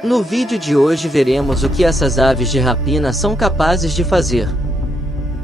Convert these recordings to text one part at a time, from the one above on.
No vídeo de hoje veremos o que essas aves de rapina são capazes de fazer.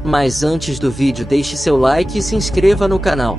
Mas antes do vídeo deixe seu like e se inscreva no canal.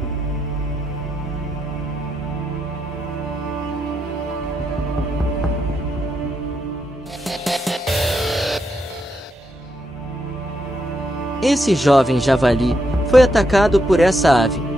Esse jovem javali foi atacado por essa ave.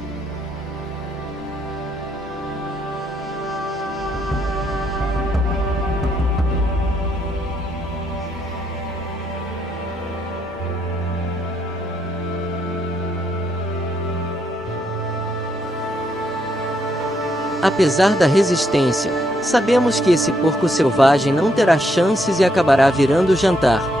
Apesar da resistência, sabemos que esse porco selvagem não terá chances e acabará virando jantar.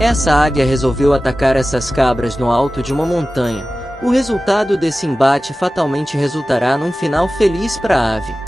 Essa águia resolveu atacar essas cabras no alto de uma montanha. O resultado desse embate fatalmente resultará num final feliz para a ave.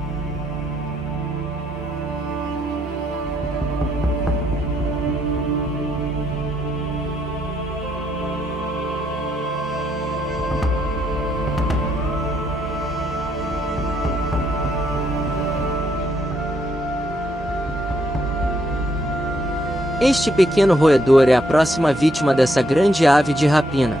Este pequeno roedor é a próxima vítima dessa grande ave de rapina.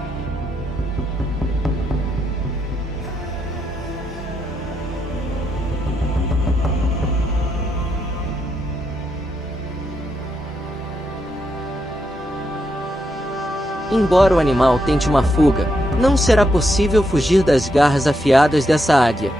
Embora o animal tente uma fuga, não será possível fugir das garras afiadas dessa águia.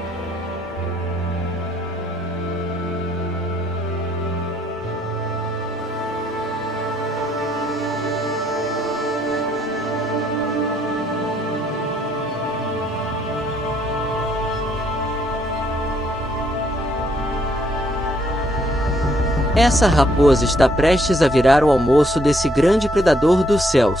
Essa raposa está prestes a virar o almoço desse grande predador dos céus.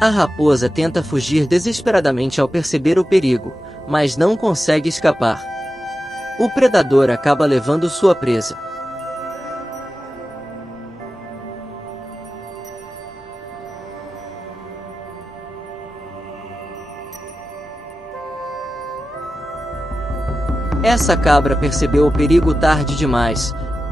A raposa tenta fugir desesperadamente ao perceber o perigo, mas não consegue escapar. O predador acaba levando sua presa. Essa cabra percebeu o perigo tarde demais.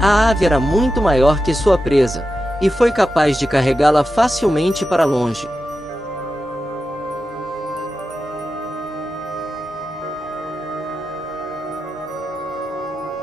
A ave era muito maior que sua presa, e foi capaz de carregá-la facilmente para longe.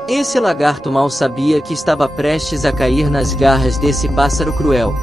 Esse lagarto mal sabia que estava prestes a cair nas garras desse pássaro cruel.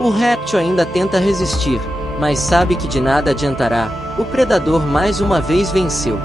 O réptil ainda tenta resistir, mas sabe que de nada adiantará, o predador mais uma vez venceu.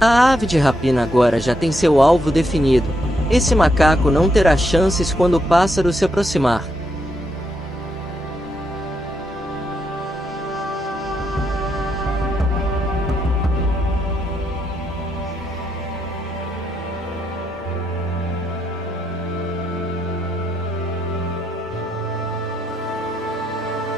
A ave de rapina agora já tem seu alvo definido. Esse macaco não terá chances quando o pássaro se aproximar.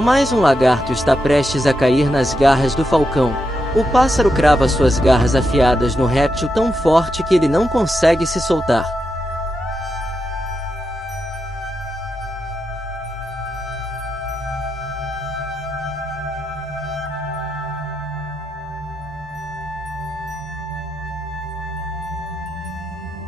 Mais um lagarto está prestes a cair nas garras do falcão. O pássaro crava suas garras afiadas no réptil tão forte que ele não consegue se soltar.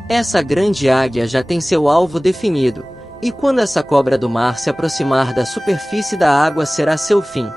Essa grande águia já tem seu alvo definido. E quando essa cobra do mar se aproximar da superfície da água será seu fim.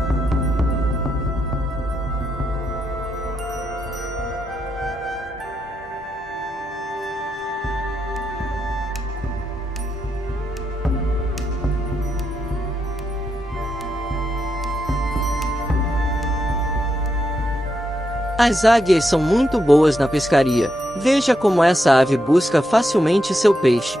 As águias são muito boas na pescaria. Veja como essa ave busca facilmente seu peixe.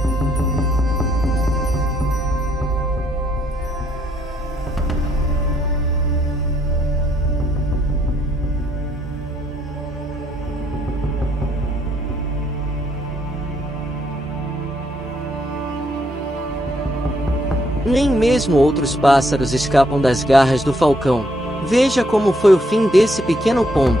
Nem mesmo outros pássaros escapam das garras do falcão. Veja como foi o fim desse pequeno pombo.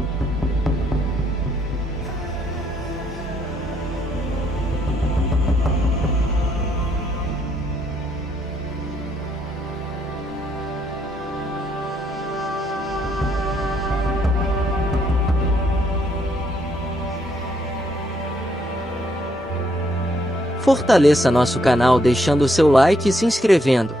Fortaleça nosso canal deixando seu like e se inscrevendo.